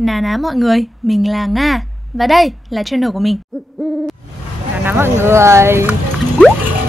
Nà ná mọi người, mình là Nga. Và đây là channel của mình. Nà ná mọi người.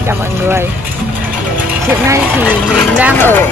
Chào mọi người. Hiện nay thì mình đang ở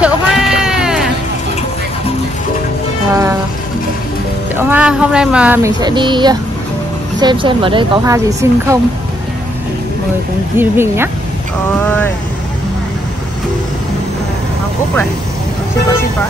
chợ hoa. À, Chợ hoa hôm nay mà mình sẽ đi xem xem ở đây có hoa gì xinh không. Mời cùng đi với mình nhé Ôi. Hoa cúc này. Xinh quá xinh quá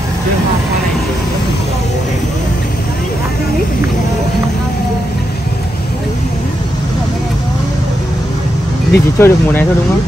Mình chỉ chơi được mùa này thôi đúng không?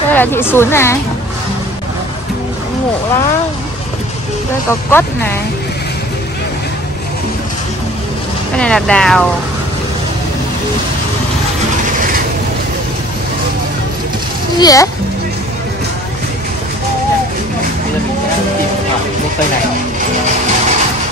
Đây là thị xuống này. Ngủ lắm. Đây có quất này. Cái này là đào. Cái gì vậy? Cây này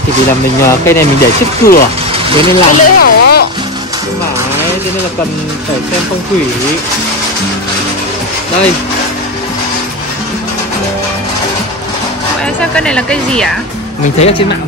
Thì vì là mình ờ, cây này mình để trước cửa Thế nên là Cái lưỡi hổ Thế nên là cần phải xem phong thủy Đây Em xem cây này là cây gì ạ? Mình thấy ở trên mạng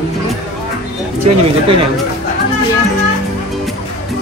Chưa nhìn mình có cây này không?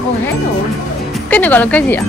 Ôi hết rồi Cái này gọi là cây gì ạ?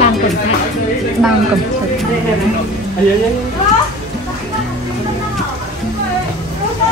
Bang cẩn thận Bang cẩn thận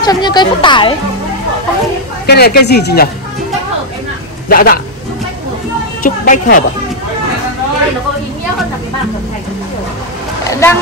Trông như cây phúc tải. Cây này là cây gì chị nhỉ? Dạ dạ Trúc bách hợp à? Đang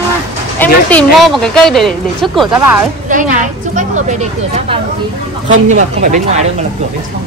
Em đang tìm mua một cái cây để để, để trước cửa ra vào ấy. Đây này, chúc bách hợp để để cửa ra vào một tí. Không nhưng mà không phải bên ngoài đâu mà là cửa bên trong.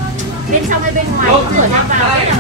Bên trong hay bên ngoài? Cửa ra vào là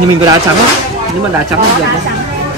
Nhưng mình có đá trắng không? Nếu mà đá trắng thì được không?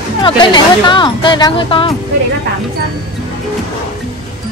Nhưng Cây cây này hơi to Cây đang hơi to. Cây đấy là 80 chân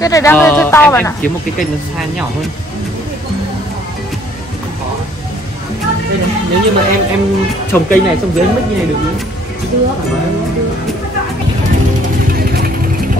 Cây này đang hơi, hơi to Ờ, bạn em ạ. kiếm một cái cây nó size nhỏ hơn Nếu như mà em em trồng cây này xong dưới mất như này được không?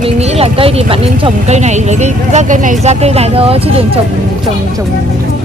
Mình nghĩ là cây thì bạn nên trồng cây này lấy cái ra cây này ra cây này thôi chứ đừng trồng trồng trồng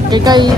cái cây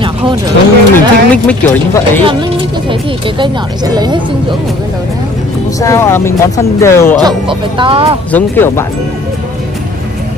nhỏ hơn nữa. Ừ, mình thích mix mix kiểu như vậy Làm mix mix như thế thì cái cây nhỏ này sẽ lấy hết dinh dưỡng của cây lớn đấy. Không sao à, mình bón phân đều Chậu cậu phải to. Giống kiểu bạn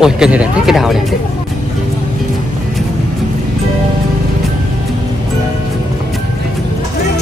Ôi cây này đẹp thế, cái đào đẹp thế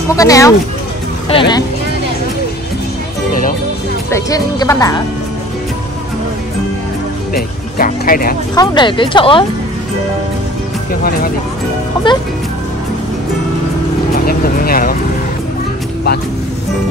Mua cây nào? Cây này này, Để đâu? để trên cái bàn đá. Để cả khay này Không để cái chậu ấy, Cái hoa này hoa gì? không biết. Bạn em trồng trong nhà được không? Bạn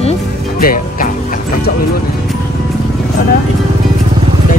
Ừ. để cả cả cả chậu này luôn này Ở đâu? Đây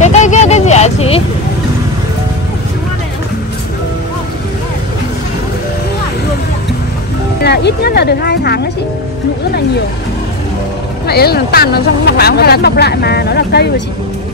Cái cây kia cái gì hả chị? Là ít nhất là được 2 tháng đấy chị Nụ rất là nhiều Lại là tàn ở trong mặt Nó hay là vẫn mọc lại mà nó là cây mà chị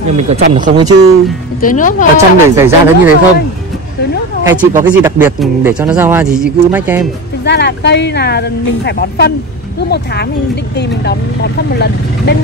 Nhưng mình có chăm được không ấy chứ tưới nước thôi. Có chăm để xảy ra nó như thế không? Tưới nước thôi Hay chị có cái gì đặc biệt để cho nó ra hoa thì chị cứ mách cho em Thực ra là cây là mình phải bón phân Cứ một tháng mình định kỳ mình đón bón phân một lần Bên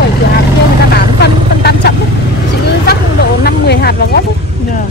ờ, cửa hàng kia người ta bán phân, phân tan chậm ấy. Chị cứ rắc độ 5-10 hạt vào gốc ấy.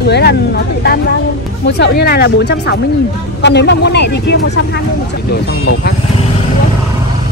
Tưới là nó tự tan ra luôn. Một chậu như này là 460 nghìn. Còn nếu mà mua lẻ thì kia 120 một chậu. Đổi sang màu khác.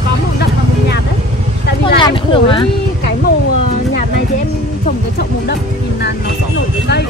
Có màu đậm và màu nhạt đấy. Tại vì Màu là em phối cái màu ờ, nhạt này thì em trồng cái chậu màu đậm Thì là nó sẽ nổi cái cây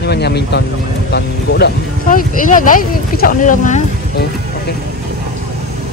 Nhưng mà nhà mình toàn toàn gỗ đậm. Thôi, ý là đấy, cái chậu này được mà. Ừ, ok.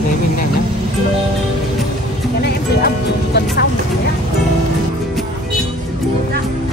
Thế mình làm nhá. Cái này em tưới ẩm tuần sau một nhé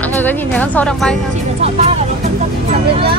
Mọi người có nhìn thấy con sâu đang bay không? Chị phải chọn ba là nó phân tâm Chọn lên nhá.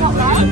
Chọn đấy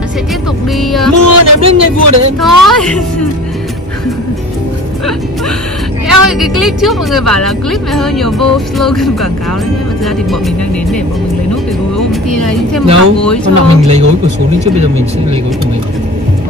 Nó sẽ tiếp tục đi uh, Mua đẹp đến ngày vua đấy. thôi. Eo ơi, cái clip trước mọi người bảo là clip này hơi nhiều vô slogan quảng cáo đấy nhưng mà thực ra thì bọn mình đang đến để bọn mình lấy nốt cái gối ôm. Thì là thêm một cặp gối cho con nào mình lấy gối của xuống đi chứ bây giờ mình sẽ lấy gối của mình.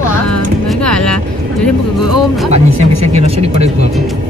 À, với cả là lấy thêm một cái gối ôm nữa. Bạn nhìn xem cái xe kia nó sẽ đi qua đây vừa không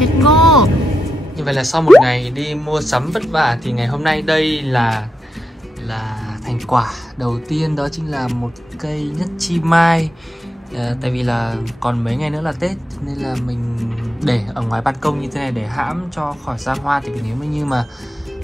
Thật ngon Như vậy là sau một ngày đi mua sắm vất vả thì ngày hôm nay đây là là thành quả đầu tiên đó chính là một cây nhất chi mai. À, tại vì là còn mấy ngày nữa là Tết nên là mình để ở ngoài ban công như thế này để hãm cho khỏi ra hoa. Thì nếu mà như mà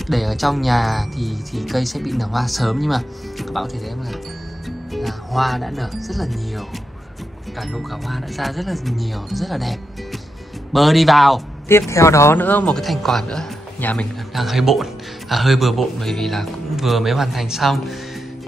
để ở trong nhà thì thì cây sẽ bị nở hoa sớm. Nhưng mà các bạn có thể thấy là là hoa đã nở rất là nhiều. Cả nụ cả hoa đã ra rất là nhiều rất là đẹp bơ đi vào. Tiếp theo đó nữa, một cái thành quả nữa. Nhà mình đang hơi bộn là hơi bừa bộn bởi vì là cũng vừa mới hoàn thành xong.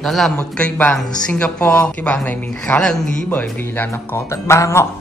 Đó là một cây bàng Singapore. Cái bàng này mình khá là ưng ý bởi vì là nó có tận ba ngọn.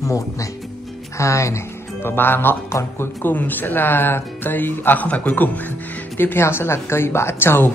Một này, hai này, và ba ngọn. Còn cuối cùng sẽ là cây à không phải cuối cùng. Tiếp theo sẽ là cây bã trầu.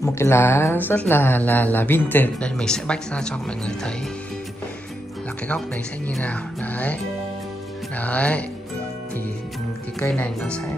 Một cái lá rất là là là vintage. Đây mình sẽ bách ra cho mọi người thấy là cái góc đấy sẽ như nào. Đấy đấy. Thì cái cây này nó sẽ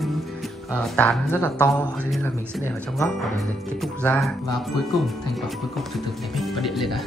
uh, tán rất là to cho nên là mình sẽ để ở trong góc và để cái tục ra. Và cuối cùng thành quả cuối cùng từ từ để mình có điện lên đã.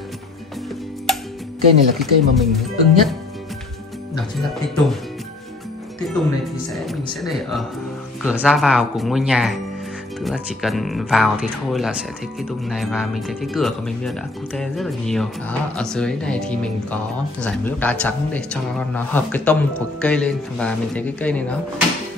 Cây này là cái cây mà mình ưng nhất. Đó chính là cây tùng. Cây tùng này thì sẽ mình sẽ để ở cửa ra vào của ngôi nhà tức là chỉ cần vào thì thôi là sẽ thấy cái đùng này và mình thấy cái cửa của mình bây giờ đã cute rất là nhiều. Đó ở dưới này thì mình có giải một lớp đá trắng để cho nó hợp cái tông của cây lên và mình thấy cái cây này nó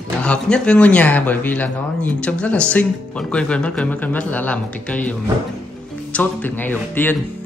là hợp nhất với ngôi nhà bởi vì là nó nhìn trông rất là xinh. Vẫn quên quên mất quên mất quên mất là làm một cái cây mà mình chốt từ ngày đầu tiên.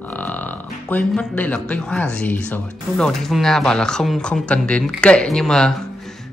Uh, quên mất đây là cây hoa gì rồi. Lúc đầu thì phương nga bảo là không không cần đến kệ nhưng mà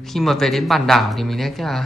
khi mà về đến bản đảo thì mình thấy cái là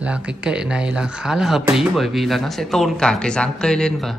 là cái kệ này là khá là hợp lý bởi vì là nó sẽ tôn cả cái dáng cây lên và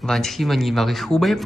và khi mà nhìn vào cái khu bếp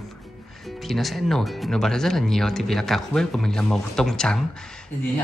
thì nó sẽ nổi nổi bật rất là nhiều. Thì vì là cả khu bếp của mình là màu tông trắng. Cái gì nhỉ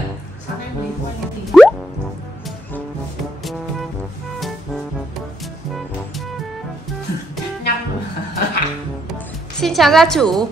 Xin chào gia chủ.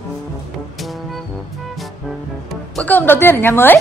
Bữa cơm đầu tiên ở nhà mới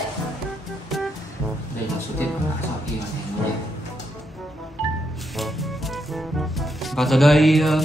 giờ đây ờ,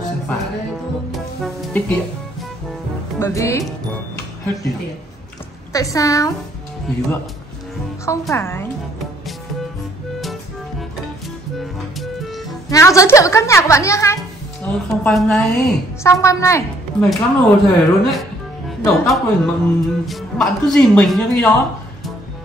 sẽ phải tiết kiệm. Bởi vì? Hết tiền. Tại sao? vì vợ. Không phải. Nào giới thiệu với căn nhà của bạn như hay ờ, không quay hôm nay. Xong hôm nay. Mệt lắm rồi thể luôn đấy. Đầu tóc rồi mà bạn cứ dìm mình cho cái đó.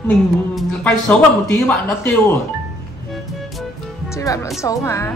Mình quay xấu bạn một tí bạn đã kêu rồi Chứ bạn vẫn xấu mà.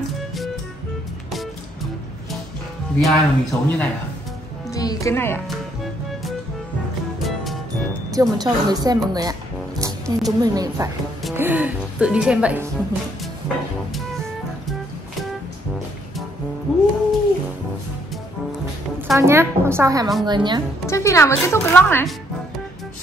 Vì ai mà mình xấu như này à Vì cái này ạ. Chưa muốn cho mọi người xem mọi người ạ. Nên chúng mình này phải Tự đi xem vậy. Sao nhá, hôm sau hẹn mọi người nhé Trước khi nào mới kết thúc cái vlog này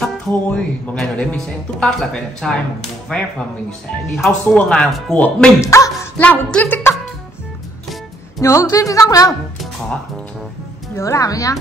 sắp thôi. Một ngày nào đấy mình sẽ tút tát là phải đẹp trai một bộ vest và mình sẽ đi house tour làng của mình. À, Làm một clip tiktok. Nhớ clip tiktok không? có. Nhớ làm đấy nhá.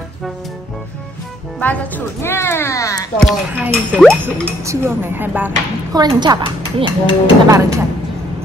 Ba gia chủ nha. Rồi 2 giờ rưỡi trưa ngày 23 tháng. Hôm nay tháng chạp à? Đúng nhỉ? 23 tháng chạp.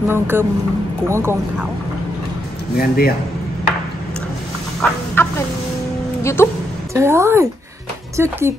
Mâm cơm cúng ông công Thảo Người ăn đi à? Con up lên youtube. Trời ơi Chưa kịp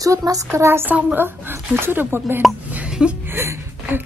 chuốt mascara xong nữa. Mới chút được một bèn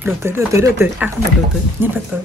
Đồ tới, đồ tới, đồ tới. À không phải đồ tới, nhân vật tới.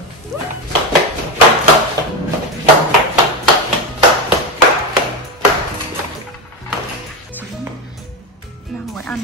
Đang ngồi ăn.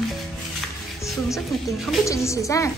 Xuống rất nhiệt tình không biết chuyện gì xảy ra.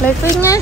Lấy pin nhé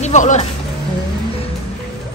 Đi bộ luôn à?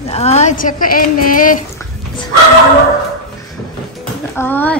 Rồi, cho các em đi Rồi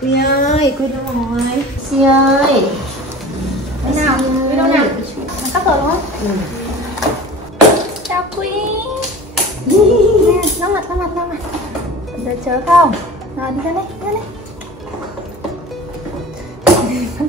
Quy ơi, Quy đâu rồi? Si ơi Thế nào? Quy đâu nào? Cắp rồi đúng không? Ừ Chào Quy Nó mặt, nó mặt, nó mặt Giờ chớ không? Nào đi ra đây, đi ra đây.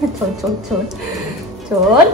Trốn, trốn, trốn. Trốn.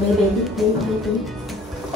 Bế, bế đi, bế, bế, bế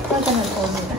Thôi cho nó trốn rồi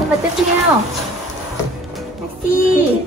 Nhưng mà tiếp theo. Messi.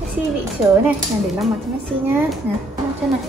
Messi bị chớ này. Này để lau mặt cho Messi nhá. Nè lau chân này.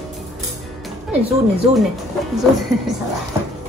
Này run này run này. Run.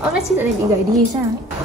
Ô Messi này bị gãy đi sao ấy?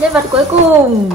Nhân vật cuối cùng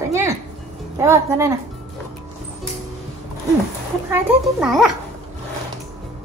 nữa nha Đấy rồi ra đây này ừ, Thép hai thế thép lái à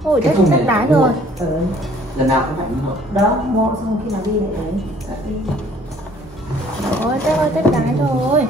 Ôi Cái đất thùng đất này đá mua. rồi lần nào cũng phải mua đó mua xong khi nào đi lại đấy Ôi đất ơi đất đá rồi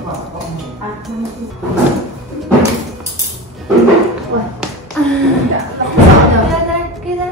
Kia đây, kia đây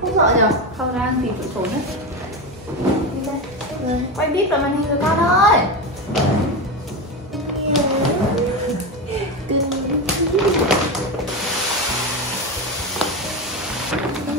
Không sợ nhở? Không đang tìm chỗ trốn đấy Rồi, Quay bíp vào màn hình rồi con ơi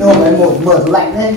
Rồi lại mở mở tủ lạnh đây.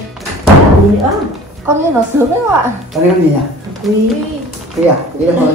gì nữa? Con lên nó sướng đấy các bạn. Con ăn gì nhỉ? quý. Cái à? Cái đây thôi.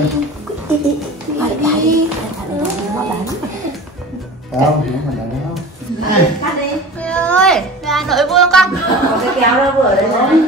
Đi nó đánh Không, nó phải là nó. cắt đi. Mẹ ơi, về Hà Nội vui không con? có cái kéo ra vừa đấy thôi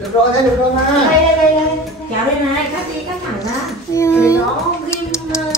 Được rồi, đấy được rồi mà. đây đây đây đây. Kéo đây này cắt đi cắt thẳng ra. Để nó ghim ờ, người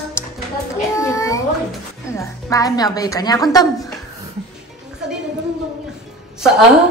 ta tự ép nhiệt thôi. Ba em mèo về cả nhà quan tâm Sợ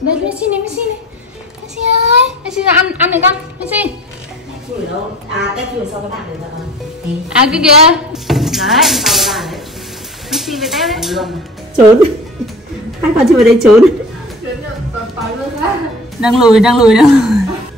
Đây Messi này, Messi này Messi ơi, Messi ra ăn, ăn này con. Messi chửi đâu? À cái chửi sau cái bạn đấy rồi. À cái kìa đấy sau cái bạn đấy. Messi về teo đấy. Trốn. Hai con chửi ở đây trốn. Đang lùi, đang lùi đâu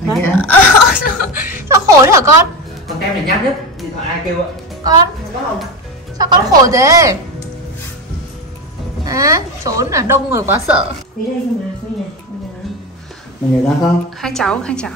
kia. Sao khổ thế hả con? còn tem này nhát nhất. Điện thoại ai kêu ạ? Con. Sao con khổ thế? À, trốn là đông người quá sợ. Quý đây xem nào quý này. Mày nhớ ra không? Hai cháu, hai cháu.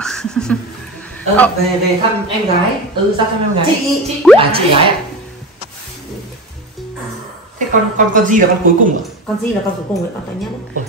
Ờ, về về thăm em gái. Ừ sao thăm em gái. Chị. Chị. À chị gái ạ. Thế con con con gì là con cuối cùng ạ con gì là con cuối cùng đấy con to nhất đấy.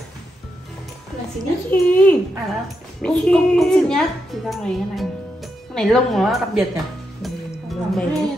là xinh nhất. Gì à đó. Cũng cũng cũng xinh nhất. Thì con này cái này. Cái này lông nó đặc biệt nhỉ? Đấy. mềm đấy.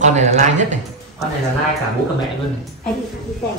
Con này là lai nhất này con này là lai cả bố cả mẹ luôn này. Anh đi đi đi. Thôi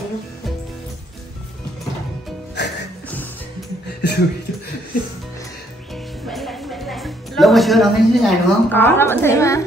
Lúc mà chưa nó thấy thế này đúng không? Có, nó vẫn thế mà.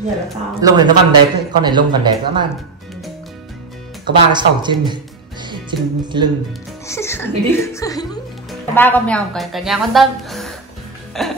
Giờ là to. Lông này nó vằn đẹp đấy con này lông vằn đẹp lắm ăn có ba cái sòng trên trên lưng. Ba con mèo cả, cả nhà quan tâm.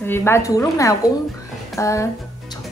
Vì ba chú lúc nào cũng ờ, cho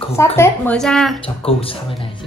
câu sát câu- tết mới ra. Cho câu sang bên này chứ.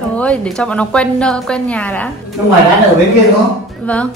Thôi để cho bọn nó quen ờ, quen nhà đã. Lúc ngoài đã ở bên kia đúng không? vâng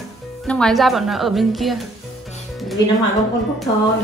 năm ngoái ra bọn nó ở bên kia. Vì nó ngoài con con cúc thôi.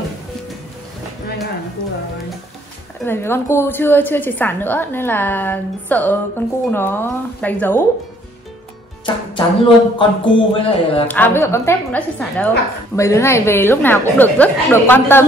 Bởi vì con cu chưa chưa triệt sản nữa nên là sợ con cu nó đánh dấu. Chắc chắn luôn con cu với lại là con... à bây giờ con tép cũng đã triệt sản đâu. Mấy đứa này về lúc nào cũng được rất được quan tâm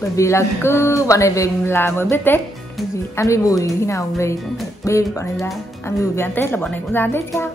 bởi vì là cứ bọn này về là mới biết tết. Vì ăn với bùi khi nào về cũng phải bê bọn này ra. Ăn bùi về ăn tết là bọn này cũng ra ăn tết theo.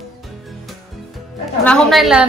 Mà hôm nay là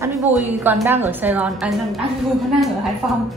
ăn với bùi còn đang ở sài gòn à ăn ăn với bùi còn đang ở hải phòng.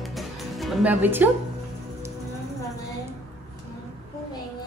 Bọn mèo về trước.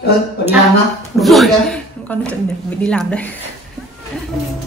Ừ, còn làm hả? Đúng rồi con chuẩn bị đi làm đây.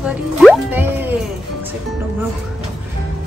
Vừa đi làm về sẽ cũng đâu đâu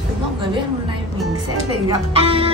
Để mọi người biết hôm nay mình sẽ về gặp ai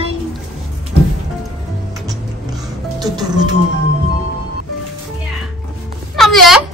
làm gì đấy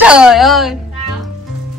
trời ơi.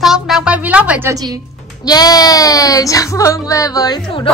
Không đang quay vlog vậy chào chị? Yeah, chào mừng về với thủ đô.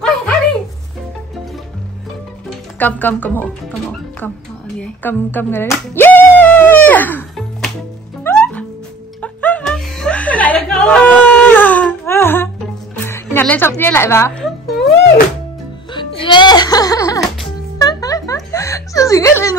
Quay ra đi. Cầm cầm cầm hộ cầm hộ, cầm. Ờ, cầm cầm người đấy yeah! Lại được không nhặt lên xong chia lại vào. Yeah!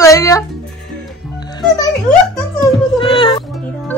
Người kìa tay bị ướt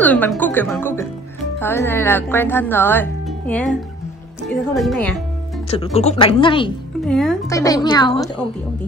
rồi. Bắn cúc kìa bắn cúc kìa. Thôi đây là quen thân rồi. Nhé Ý không được như này à? Thực con cúc đánh ngay. Thế tay đầy mèo. á. Ôm tí ôm tí.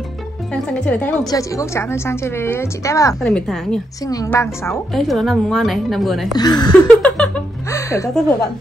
Sang sang cái chơi thép không? chơi chị cúc chán rồi sang chơi với chị tép à? Cái này mấy tháng nhỉ? sinh ngày 3 tháng 6 Ê chúng nó nằm ngoan này, nằm vừa này. Kiểu sao rất vừa bận.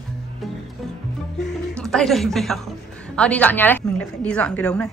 Tay đầy mèo. Ờ đi dọn nhà đây. Mình lại phải đi dọn cái đống này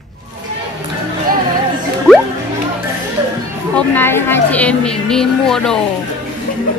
hôm nay hai chị em mình đi mua đồ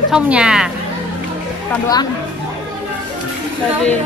trong nhà. Toàn đồ ăn. Bởi vì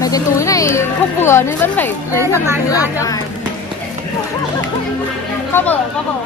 mấy cái túi này không vừa nên vẫn phải lấy ra lại nữa cover cover.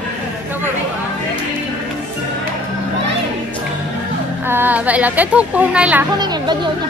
À, vậy là kết thúc hôm nay là hôm nay ngày bao nhiêu nhỉ?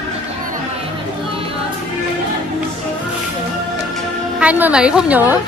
Hai mươi mấy không nhớ.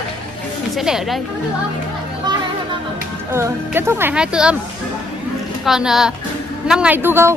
Mình sẽ để ở đây ừ kết thúc ngày 24 âm. Còn uh, 5 ngày to go.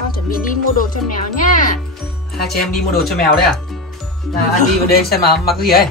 Sao chuẩn bị đi mua đồ cho mèo nha hai chị em đi mua đồ cho mèo đấy à? Là anh đi vào đây xem mà mặc cái gì ấy?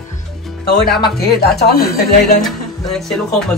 Thôi đã mặc thế đã chót thì đây đây. Đây xe lúc hôm mà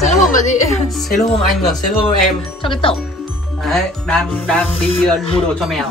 Sữa hôm là gì? xe lúc hôm anh và xe lúc em. Cho cái tổ. Đấy đang đang đi uh, mua đồ cho mèo.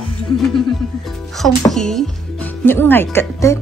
Không khí những ngày cận Tết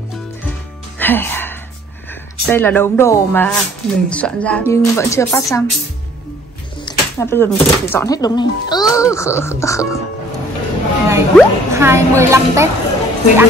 Đây là đống đồ mà mình soạn ra nhưng vẫn chưa phát xong. Là bây giờ mình phải dọn hết đống này. Ngày 25 Tết. Ăn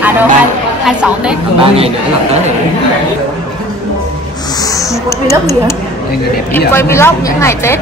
À đâu, 2, 26 Tết. Ba ngày nữa là tới rồi. Quay vlog gì hả? đây người đẹp Em quay vlog những ngày Tết.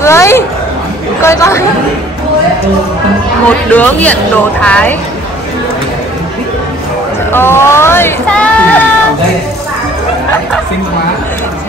Cưới Cưới con Một đứa nghiện đồ Thái Ôi. Sao xinh quá.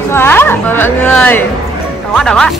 Quá Mời mọi người. Đó quá, đó quá.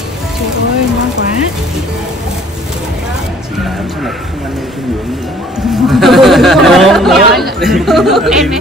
Em đi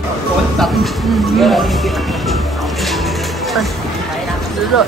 Đúng rồi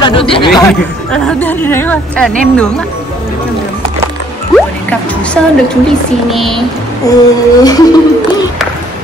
lần đầu tiên đấy lần đầu tiên thì đấy rồi đây là nem nướng ạ. Nem nướng gặp chú sơn được chú lì xì nè.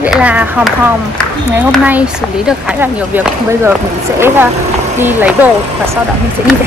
Vậy là hòm hòm ngày hôm nay xử lý được khá là nhiều việc. Bây giờ mình sẽ ra đi lấy đồ và sau đó mình sẽ đi về.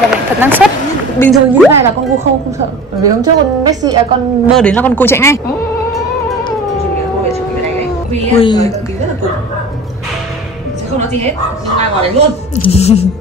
Và mình thật năng suất. Bình thường như thế này là con cu không không sợ? Bởi vì hôm trước con Messi à, con mơ đến là con cu chạy ngay. Ui. không nói gì hết. Nhưng ai vào đánh luôn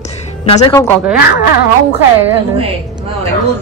nó sẽ không có cái ông khè không hề. Ai vào đánh luôn.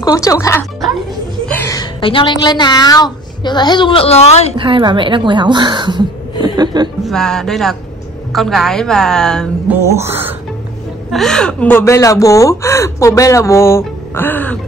Cố chống hạ lấy nhau lên lên nào. Giờ hết dung lượng rồi. Hai bà mẹ đang ngồi hóng. Và đây là con gái và bố. Một bên là bố Một bên là bố.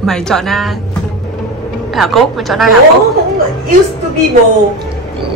Mày chọn ai? Hả Cúc, mày chọn ai hả Cúc used to be bồ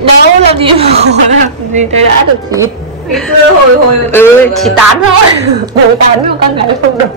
Đâu làm gì bố làm gì thế? Đã được thịt ngày xưa hồi hồi Ừ, chỉ tán thôi. Bố tán nhưng con gái không được.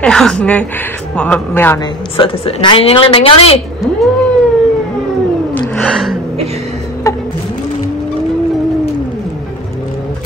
Em nghe Bọn mèo này sợ thật sự. Này nhanh lên đánh nhau đi.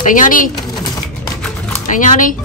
Đánh nhau đi. Đánh nhau đi.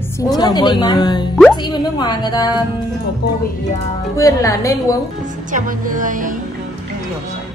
Xin chào mọi người. Bác sĩ bên nước ngoài người ta của cô bị uh, khuyên là nên uống. Xin chào mọi người.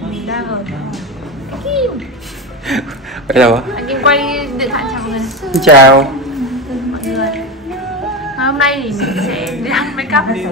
Mình đang ở Bây giờ Anh Kim quay điện thoại chào mọi người. Xin chào. Mọi người. Hôm nay thì mình sẽ đi ăn make up để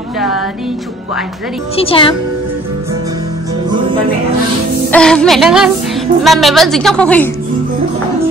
uh, đi chụp bộ ảnh gia đình. Xin chào. À, Mẹ đang ăn. Mà mẹ vẫn dính trong không hình.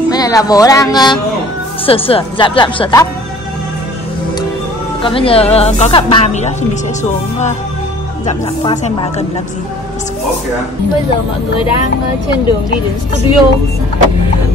Bên này là bố đang uh, sửa sửa, dặm dặm sửa tóc. Còn bây giờ có cả bà mình đó thì mình sẽ xuống uh, dặm dặm qua xem bà cần làm gì. Bây giờ mọi người đang uh, trên đường đi đến studio.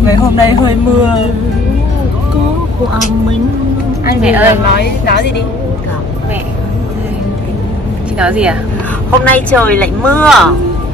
Ngày hôm nay hơi mưa. Anh Mẹ ơi. nói nói gì đi. Mẹ. Chị nói gì à? Hôm nay trời lại mưa.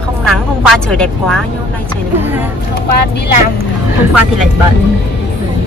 Không nắng, hôm qua trời đẹp quá Nhưng hôm nay trời lại mưa. Hôm qua đi làm. Hôm qua thì lại bận.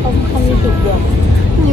Không, không đi chụp được.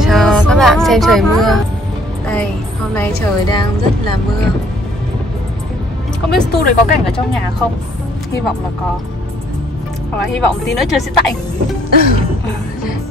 Cho các bạn xem trời mưa. Đây, hôm nay trời đang rất là mưa Không biết stu này có cảnh ở trong nhà không? Hy vọng là có. Hoặc là hy vọng tí nữa trời sẽ tạnh.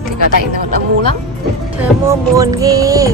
Thì cả tạnh nào đã mù lắm. Trời mưa buồn ghê.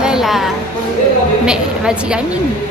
Đây là mẹ và chị gái mình.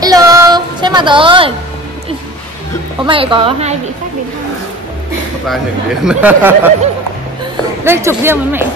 Hello, xem mặt rồi. Hôm nay có hai vị khách đến thăm. Ba hình đến Đây chụp riêng với mẹ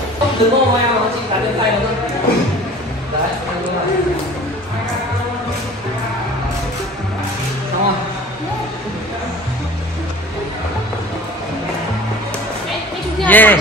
Yeah.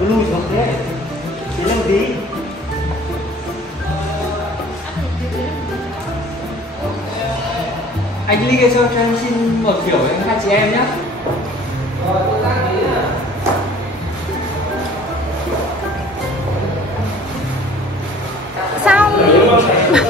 Cứ lùi xuống thế thế là một tí Anh Ly cho cho em xin một kiểu với hai chị em nhé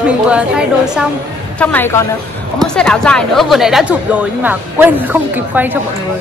mình vừa thay đồ xong. Trong này còn có một set áo dài nữa vừa nãy đã chụp rồi nhưng mà quên không kịp quay cho mọi người.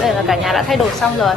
Đây là cả nhà đã thay đồ xong rồi.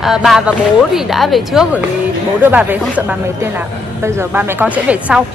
À, bà và bố thì đã về trước bởi vì bố đưa bà về không sợ bà mệt nên là bây giờ ba mẹ con sẽ về sau.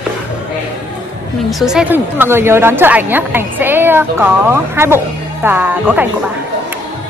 Mình xuống xe thôi mọi người nhớ đón chờ ảnh nhé ảnh sẽ có hai bộ và có cảnh của bà.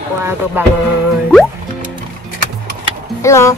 Wow bạn ơi hello.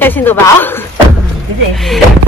Xe xin tờ báo cái gì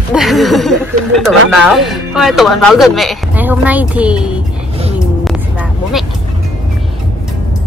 tổ bản báo. Hôm nay tổ bản báo gần mẹ. Ngày hôm nay thì mình và bố mẹ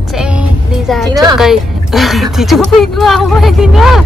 sẽ đi ra Chị chợ nữa. cây. Thì chúng mình nữa không phải gì nữa.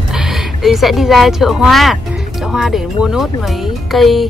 Thì sẽ đi ra chợ hoa. Chợ hoa để mua nốt mấy cây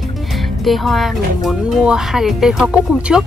cây hoa. Mình muốn mua hai cái cây hoa cúc hôm trước.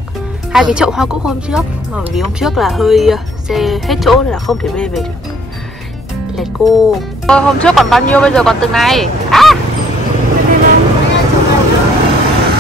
Hai cái chậu hoa cúc hôm trước. Mà bởi vì hôm trước là hơi uh, xe hết chỗ nên là không thể bê về được. Let's go Thôi hôm trước còn bao nhiêu bây giờ còn từng này? À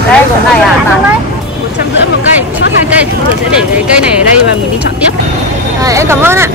Đây, cái này à? một trăm rưỡi một cây, chốt hai cây. Giờ sẽ để cái cây này ở đây và mình đi chọn tiếp. Rồi, em cảm ơn ạ.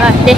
Rồi, đi.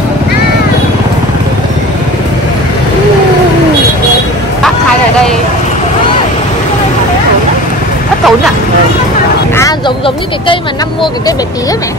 Bác hai ở đây. Rất tốn nhỉ? À, giống giống như cái cây mà năm mua cái cây bé tí ấy mẹ.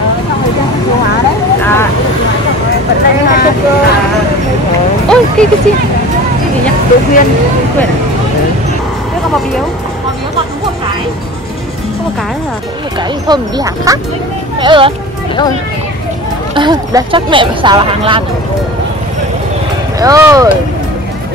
À, Ôi, cây cái gì? Gì nhỉ? Đỗ Quyên Quyên Thế còn bò biếu còn nếu còn đúng một cái. Có một cái là có một cái thôi mình đi hàng khác. Mẹ ơi Mẹ ơi. Đây, chắc mẹ phải xào hàng lan rồi. Mẹ ơi.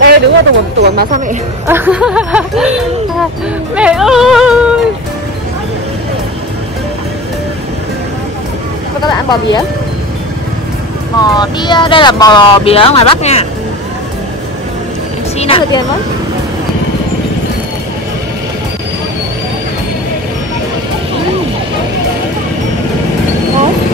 Đây đứng ở tủ tủ quần báo sao mẹ? Mẹ ơi. Và các bạn ăn bò bía. Bò đĩa, đây là bò bía ngoài Bắc nha xin ạ tiền mất?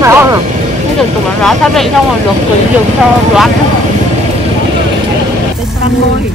Phải không? Bây giờ tụi mình đó xác định xong rồi được quỷ dừng cho đồ ăn Ăn thôi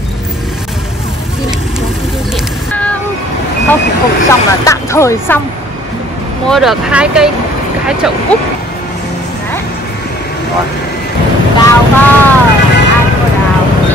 Khắc phục xong là tạm thời xong. Mua được hai cây, hai chậu cúc. Cơ Ai mua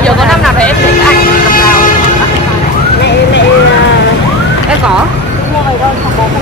nhớ có năm nào đấy em thấy cái ảnh mẹ mẹ à, Em có. mua về đâu gì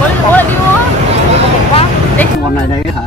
Bố bố lại đi mua. Con này đấy hả?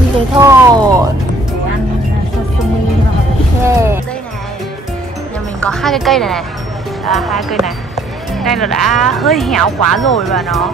Đi về thôi để ăn sashimi hoặc là Đây này. Nhà mình có hai cái cây này này. À, Hai cây này. Đây là đã hơi héo quá rồi và nó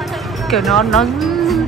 Kiểu nó nó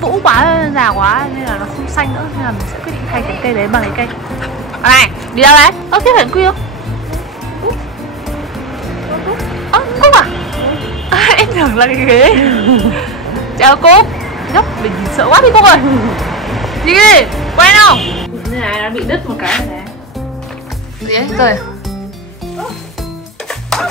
vũ quá, già quá Nên là nó không xanh nữa. Nên là mình sẽ quyết định thay cái cây đấy bằng cái cây à, Này, đi đâu đấy? Ơ, tiếp hẳn quy không? Ơ, Cúc à? à? Em tưởng là cái ghế Chào Cúc Gấp, mình sợ quá đi Cúc ơi Đi đi, quen không? Như này nó bị đứt một cái này gì ấy rồi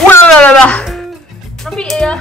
ui là là là nó bị uh,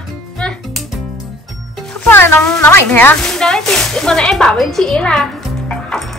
sao lại nó nó ảnh thế à Đấy, thì vừa nãy em bảo với chị ấy là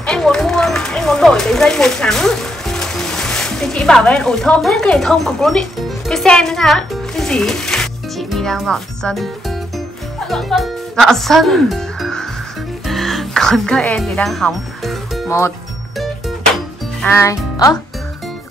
Em muốn mua, em muốn đổi cái dây màu trắng. Thì chị bảo với em ủi thơm hết cái thơm cực luôn ý. Cái sen sao ấy? Cái gì chị Vi đang dọn sân. Dọn sân? Còn các em thì đang hóng. Một hai ơ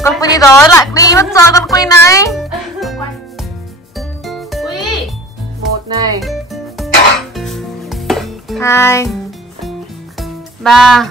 con Quy rồi lại đi mất giờ con Quy này. Quy một này. Hai ba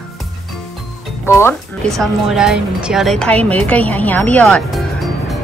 4 cái son môi đây? Mình chỉ ở đây thay mấy cái cây héo héo đi rồi.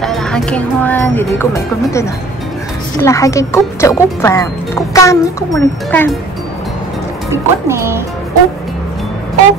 Đây là hai cây hoa gì đấy của mẹ quên mất tên rồi. Đây là hai cây cúc chậu cúc vàng. Cúc cam nhé cúc này cúc cam. Bị quất nè. Ô ô.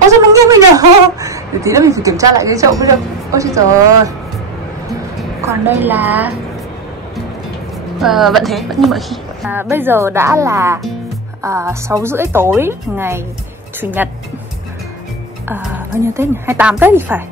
Ôi sao mình nhanh bây giờ để tí nữa mình phải kiểm tra lại cái chậu mới được. Ôi trời ơi còn đây là ờ, vẫn thế vẫn như mọi khi. À, bây giờ đã là ờ, à, 6 rưỡi tối ngày chủ nhật à, bao nhiêu tết nhỉ? 28 tết thì phải.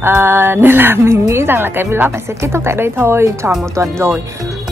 À, nên là mình nghĩ rằng là cái vlog này sẽ kết thúc tại đây thôi tròn một tuần rồi.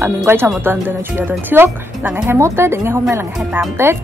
À, mình quay tròn một tuần từ ngày chủ nhật tuần trước là ngày 21 tết đến ngày hôm nay là ngày 28 tết.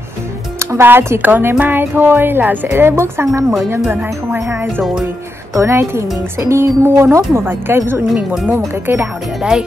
Và chỉ có ngày mai thôi là sẽ bước sang năm mới nhâm dần 2022 rồi. Tối nay thì mình sẽ đi mua nốt một vài cây Ví dụ như mình muốn mua một cái cây đào để ở đây.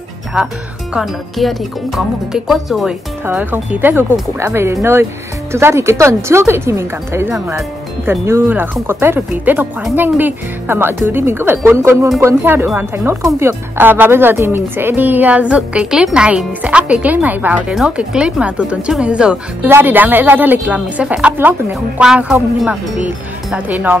Đó. Còn ở kia thì cũng có một cái cây quất rồi. Trời ơi không khí Tết cuối cùng cũng đã về đến nơi. Thực ra thì cái tuần trước ấy thì mình cảm thấy rằng là gần như là không có Tết bởi vì Tết nó quá nhanh đi. Và mọi thứ đi mình cứ phải cuốn cuốn cuốn cuốn theo để hoàn thành nốt công việc. À, và bây giờ thì mình sẽ đi uh, dựng cái clip này mình sẽ up cái clip này vào cái nốt cái clip mà từ tuần trước đến giờ. Thực ra thì đáng lẽ ra theo lịch là mình sẽ phải upload từ ngày hôm qua không? Nhưng mà bởi vì là thấy nó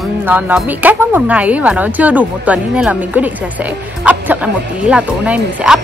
nó nó bị cách mất một ngày ấy, và nó chưa đủ một tuần nên là mình quyết định sẽ sẽ up chậm lại một tí là tối nay mình sẽ up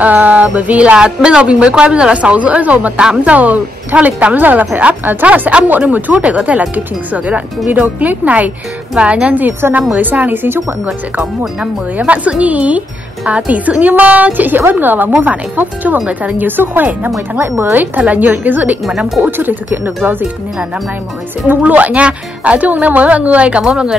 uh, bởi vì là bây giờ mình mới quay bây giờ là 6 rưỡi rồi mà 8 giờ theo lịch 8 giờ là phải up. Uh, chắc là sẽ up muộn đi một chút để có thể là kịp chỉnh sửa cái đoạn video clip này. Và nhân dịp xuân năm mới sang thì xin chúc mọi người sẽ có một năm mới vạn sự như ý. À, tỷ sự như mơ chị hiệu bất ngờ và muôn vàn hạnh phúc. Chúc mọi người thật là nhiều sức khỏe năm mới thắng lợi mới. Thật là nhiều những cái dự định mà năm cũ chưa thể thực hiện được do dịch nên là năm nay mọi người sẽ bung lụa nha. À, chúc mừng năm mới mọi người. Cảm ơn mọi người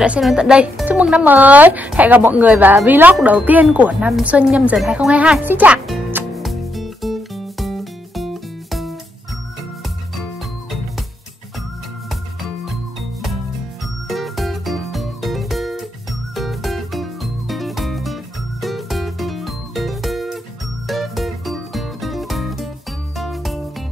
đã xem đến tận đây. Chúc mừng năm mới. Hẹn gặp mọi người và vlog đầu tiên của năm xuân nhâm dần 2022 xin chào.